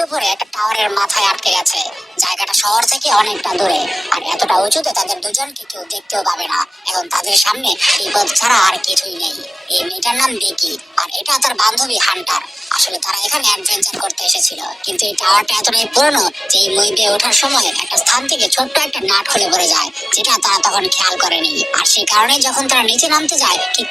উপরে একটা টাওয়ারের মাথায় আটকে গেছে। জায়গাটা শহর থেকে অনেকটা দূরে। আর এতটা উঁচুতে তাদের দুজনকে কেউ দেখতেও পাবে না। এখন তাদের সামনে বিপদ ছাড়া আর কিছুই নেই। এই মেয়েটার নাম বেকি। এটা তার বান্ধবী হান্টার। আসলে তারা এখানে অ্যাডভেঞ্চার করতে এসেছিল। কিন্তু এই টাওয়ারটা এতটাই পুরনো যে এই মই বেয়ে ওঠার সময় একটা স্থান থেকে ছোট্ট একটা নাট খুলে পড়ে যায়, যেটা তারা তখন খেয়াল করেনি। আর সেই কারণে যখন তারা নিচে নামতে যায়, ঠিক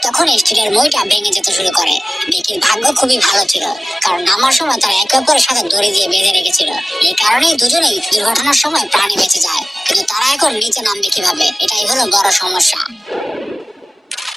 তখন স্টিলের মইটা ভেঙে যেতে শুরু করে। বেকির ভাগ্য খুবই ভালো ছিল, কারণ নামার সময় তারা একে অপরের সাথে দড়ি দিয়ে বেঁধে রেখেছিল। এই কারণেই দুজনেই দুর্ঘটনার সময় প্রাণে বেঁচে যায়। কিন্তু তারা এখন নিচে নামবে কীভাবে? এটাই হলো বড় সমস্যা।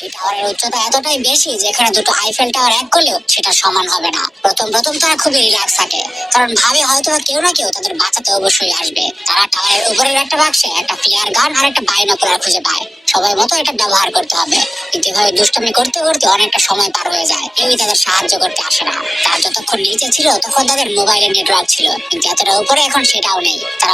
এই উচ্চতা এতটাই বেশি যেখানে দুটো আইফেল টাওয়ার এক করলেও সেটা সমান হবে না। প্রথম প্রথম তারা খুবই রিল্যাক্স থাকে। কারণ ভাবে হয়তো কেউ না কেউ তাদের বাঁচাতে অবশ্যই আসবে। তারা টাওয়ারের উপরের একটা বাক্সে একটা ফ্লেয়ার গান আর একটা বাইনোকুলার খুঁজে পায়। সবাই মতো এটা ব্যবহার করতে হবে। কিন্তু এভাবে দুষ্টামি করতে করতে অনেকটা সময় পার হয়ে যায়। কেউই তাদের সাহায্য করতে আসে না। তারা যতক্ষণ নিচে ছিল তখন তাদের মোবাইলে নেটওয়ার্ক ছিল। কিন্তু এতটা উপরে এখন সেটাও নেই। তারা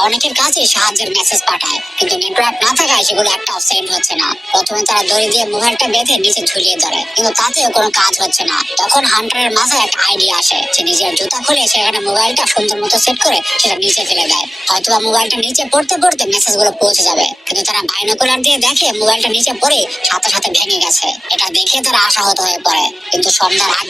অনেকের কাছে সাহায্যের মেসেজ পাঠায়। কিন্তু নেটওয়ার্ক না থাকায় সেগুলো একটাও সেন্ড হচ্ছে না। প্রথমে তারা দড়ি দিয়ে মোবাইলটা বেঁধে নিচে ঝুলিয়ে ধরে। কিন্তু তাতেও কোনো কাজ হচ্ছে না। তখন হান্টারের মাথায় একটা আইডিয়া আসে। সে নিজের জুতা খুলে সেখানে মোবাইলটা সুন্দর মতো সেট করে সেটা নিচে ফেলে দেয়। হয়তোবা মোবাইলটা নিচে পড়তে পড়তে মেসেজগুলো পৌঁছে যাবে। কিন্তু তারা বাইনোকুলার দিয়ে দেখে মোবাইলটা নিচে পড়ে সাথে সাথে ভেঙে গেছে। এটা দেখে তারা আশাহত হয়ে পড়ে। কিন্তু সন্ধ্যার আগ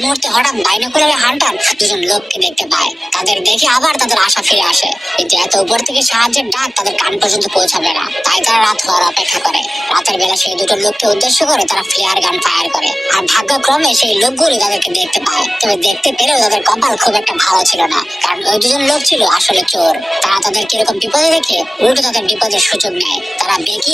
মুহূর্তে হঠাৎ বাইনোকুলারে হান্টার দুজন লোককে দেখতে পায়। তাদের দেখে আবার তাদের আশা ফিরে আসে। কিন্তু এত উপর থেকে সাহায্যের ডাক তাদের কান পর্যন্ত পৌঁছাবে না। তাই তারা রাত হওয়ার অপেক্ষা করে। রাতের বেলা সেই দুটো লোককে উদ্দেশ্য করে তারা ফ্লেয়ার গান ফায়ার করে। আর ভাগ্যক্রমে সেই লোকগুলি তাদেরকে দেখতে পায়। তবে দেখতে পেলেও তাদের কপাল খুব একটা ভালো ছিল না। কারণ ওই দুজন লোক ছিল আসলে চোর। তারা তাদের কীরকম বিপদে দেখে উল্টো তাদের বিপদের সুযোগ নেয়। তারা বেকি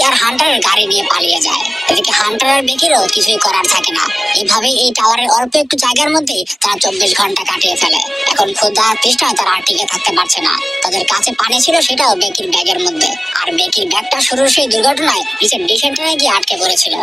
আর হান্টারের গাড়ি নিয়ে পালিয়ে যায়। এদিকে হান্টার আর বেকিরও কিছুই করার থাকে না। এইভাবেই এই টাওয়ারের অল্প একটু জায়গার মধ্যেই তারা চব্বিশ ঘণ্টা কাটিয়ে ফেলে। এখন ক্ষুদা তৃষ্ণায় তারা আর টিকে থাকতে পারছে না। তাদের কাছে পানি ছিল সেটাও বেকির ব্যাগের মধ্যে। আর বেকির ব্যাগটা শুরুর সেই দুর্ঘটনায় নিচের ডিসেন্টারে গিয়ে আটকে পড়েছিল।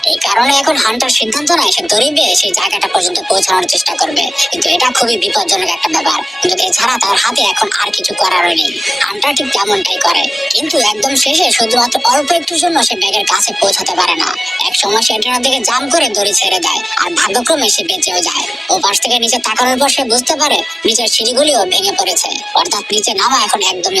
এই কারণে এখন হান্টার সিদ্ধান্ত নেয় সে দড়ি বেয়ে সেই জায়গাটা পর্যন্ত পৌঁছানোর চেষ্টা করবে। কিন্তু এটা খুবই বিপজ্জনক একটা ব্যাপার। কিন্তু এছাড়া তার হাতে এখন আর কিছু করারও নেই হান্টার ঠিক তেমনটাই করে। কিন্তু একদম শেষে শুধুমাত্র অল্প একটুর জন্য সে ব্যাগের কাছে পৌঁছাতে পারে না। এক সময় সে এটার দিকে জাম করে দড়ি ছেড়ে দেয় আর ভাগ্যক্রমে সে বেঁচেও যায়। ও পাশ থেকে নিচে তাকানোর পর সে বুঝতে পারে নিচের সিঁড়িগুলিও ভেঙে পড়েছে। অর্থাৎ নিচে নামা এখন একদমই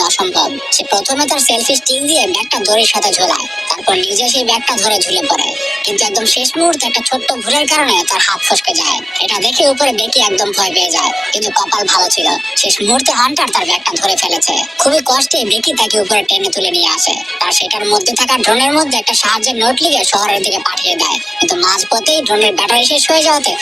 অসম্ভব। সে প্রথমে তার সেলফি স্টিক দিয়ে ব্যাগটা দড়ির সাথে ঝোলায়। তারপর নিজে সেই ব্যাগটা ধরে ঝুলে পড়ে। কিন্তু একদম শেষ মুহূর্তে একটা ছোট্ট ভুলের কারণে তার হাত ফসকে যায়। এটা দেখে উপরে বেঁকে একদম ভয় পেয়ে যায়। কিন্তু কপাল ভালো ছিল। শেষ মুহূর্তে হান্টার তার ব্যাগটা ধরে ফেলেছে। খুবই কষ্টে বেকি তাকে উপরে টেনে তুলে নিয়ে আসে। আর সেটার মধ্যে থাকা ড্রোনের মধ্যে একটা সাহায্যের নোট লিখে শহরের দিকে পাঠিয়ে দেয়। কিন্তু মাঝ পথেই ড্রোনের ব্যাটারি শেষ হয়ে যাওয়াতে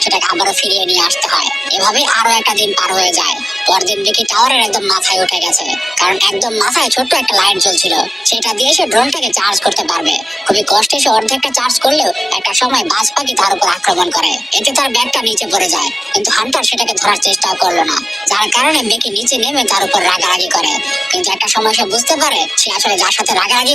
সেটাকে আবারও ফিরিয়ে নিয়ে আসতে হয়। এভাবে আরও একটা দিন পার হয়ে যায়। পরদিন দেখি টাওয়ারের একদম মাথায় উঠে গেছে। কারণ একদম মাথায় ছোট্ট একটা লাইট জ্বলছিল। সেটা দিয়ে সে ড্রোনটাকে চার্জ করতে পারবে। খুবই কষ্টে সে অর্ধেকটা চার্জ করলেও একটা সময় বাজ পাখি তার উপর আক্রমণ করে। এতে তার ব্যাগটা নিচে পড়ে যায়। কিন্তু হান্টার সেটাকে ধরার চেষ্টাও করল না। যার কারণে বেকি নিচে নেমে তার উপর রাগারাগি করে। কিন্তু একটা সময় সে বুঝতে পারে, সে আসলে যার সাথে রাগারাগি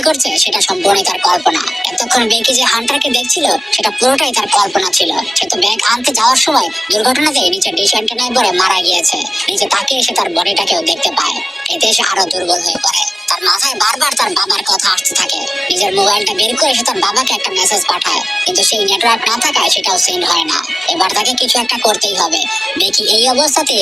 করছে, সেটা সম্পূর্ণই তার কল্পনা। এতক্ষণ বেকি যে হান্টারকে দেখছিল, সেটা পুরোটাই তার কল্পনা ছিল। সে তো ব্যাগ আনতে যাওয়ার সময় দুর্ঘটনাতে নিচে ডিশ অ্যান্টেনায় পরে মারা গিয়েছে। নিচে তাকিয়ে এসে তার বডিটাকেও দেখতে পায়। এতে সে আরও দুর্বল হয়ে পড়ে। তার মাথায় বারবার তার বাবার কথা আসতে থাকে। নিজের মোবাইলটা বের করে সে তার বাবাকে একটা মেসেজ পাঠায়। কিন্তু সেই নেটওয়ার্ক না থাকায় সেটাও সেন্ড হয় না। এবার তাকে কিছু একটা করতেই হবে। দেখি এই অবস্থাতে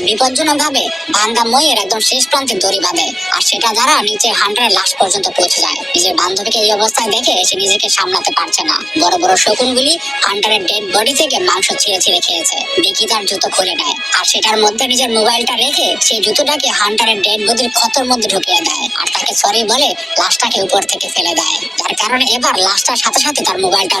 বিপজ্জনক ভাবে ভাঙ্গা মইয়ের একদম শেষ প্রান্তে দড়ি বাঁধে। আর সেটা দ্বারা নিচে হান্টারের লাশ পর্যন্ত পৌঁছে যায়। নিজের বান্ধবীকে এই অবস্থায় দেখে সে নিজেকে সামলাতে পারছে না। বড় বড় শকুনগুলি হান্টারের ডেড বডি থেকে মাংস ছিঁড়ে ছিঁড়ে খেয়েছে। দেখি তার জুতো খুলে নেয়। আর সেটার মধ্যে নিজের মোবাইলটা রেখে সেই জুতোটাকে হান্টারের ডেড বডির ক্ষতর মধ্যে ঢুকিয়ে দেয়। আর তাকে সরি বলে লাশটাকে উপর থেকে ফেলে দেয়। যার কারণে এবার লাশটার সাথে সাথে তার মোবাইলটাও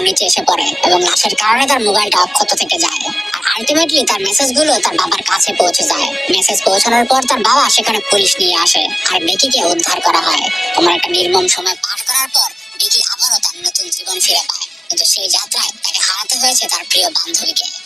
নিচে এসে পড়ে এবং লাশের কারণে তার মোবাইলটা অক্ষত থেকে যায়। আর আলটিমেটলি তার মেসেজগুলো তার বাবার কাছে পৌঁছে যায়। মেসেজ পৌঁছানোর পর তার বাবা সেখানে পুলিশ নিয়ে আসে আর বেকিকে উদ্ধার করা হয়। তোমার একটা নির্মম সময় পার করার পর বেকি আবারও তার নতুন জীবন ফিরে পায়। কিন্তু সেই যাত্রায় তাকে হারাতে হয়েছে তার প্রিয় বান্ধবীকে।